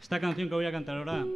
Esta canción que voy a cantar ahora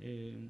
eh,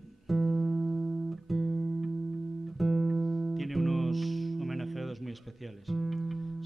tiene unos homenajeados muy especiales.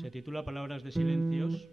Se titula Palabras de Silencios.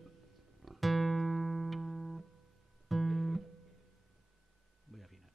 Voy a afinar.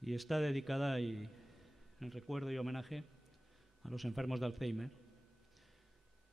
Y está dedicada y, en recuerdo y homenaje a los enfermos de Alzheimer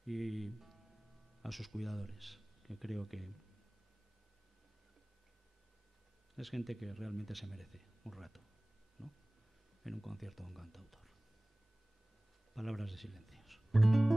y a sus cuidadores, que creo que es gente que realmente se merece un rato. En un concierto de un cantautor. Palabras de silencios.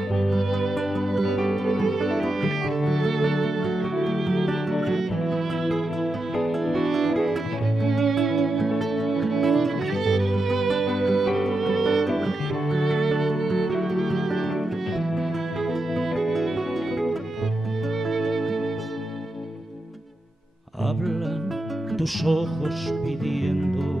Tus ojos pidiendo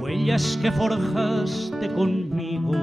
huellas que forjaste conmigo,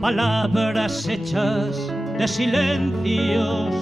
palabras hechas de silencios,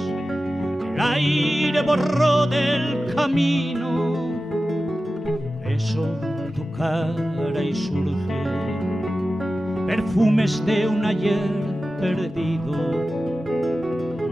el aire borró del camino, beso tu cara y surge perfumes de un ayer perdido,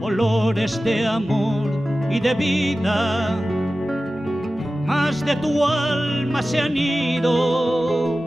olores de amor y de vida, más de tu alma se han ido,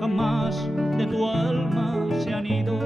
jamás de tu alma se han ido.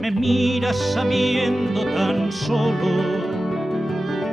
Me miras sabiendo tan solo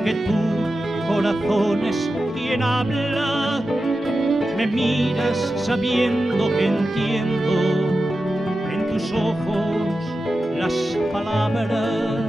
que tu corazón es quien habla. Me miras sabiendo que entiendo en tus ojos las palabras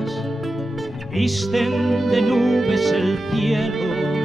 visten de nubes el cielo,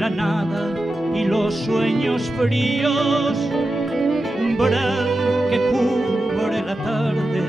la nada y los sueños fríos, umbral que cubre la tarde,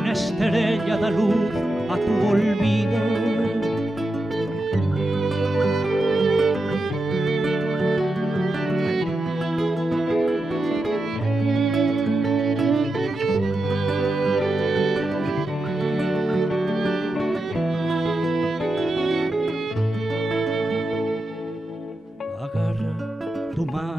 una estrella da luz a tu olvido.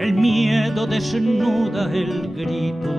El miedo desnuda el grito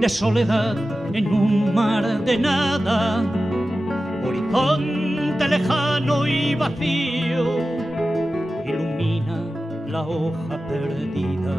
de soledad en un mar de nada, horizonte lejano y vacío, ilumina la hoja perdida,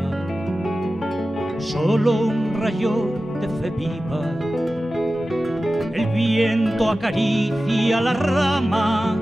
solo un rayo de fe viva. El viento acaricia la rama,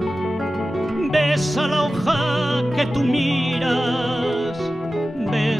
besa la hoja que tú miras,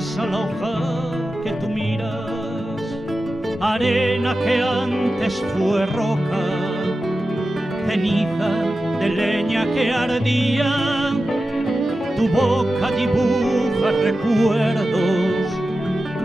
besa la hoja que tú miras, arena que antes fue roca, ceniza de leña que ardía, tu boca dibuja recuerdos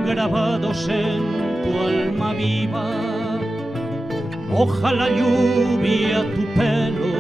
grabados en tu alma viva. Moja la lluvia tu pelo,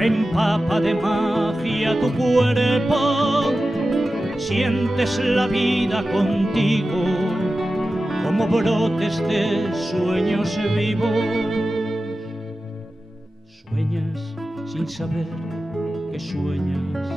empapa de magia tu cuerpo, sientes la vida contigo como brotes de sueños vivos. Sueñas sin saber que sueñas,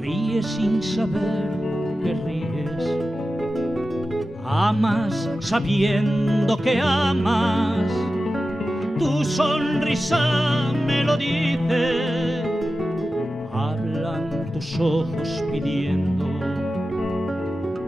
ríes sin saber que ríes Amas sabiendo que amas, tu sonrisa me lo dice. Tus ojos pidiendo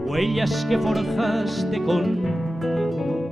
huellas que forjaste conmigo,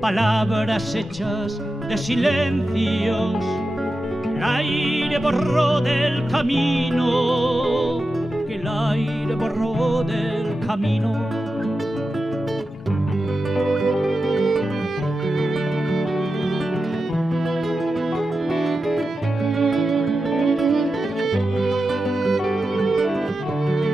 palabras hechas de silencios, el aire borró del camino, que el aire borró del camino.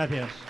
Gracias.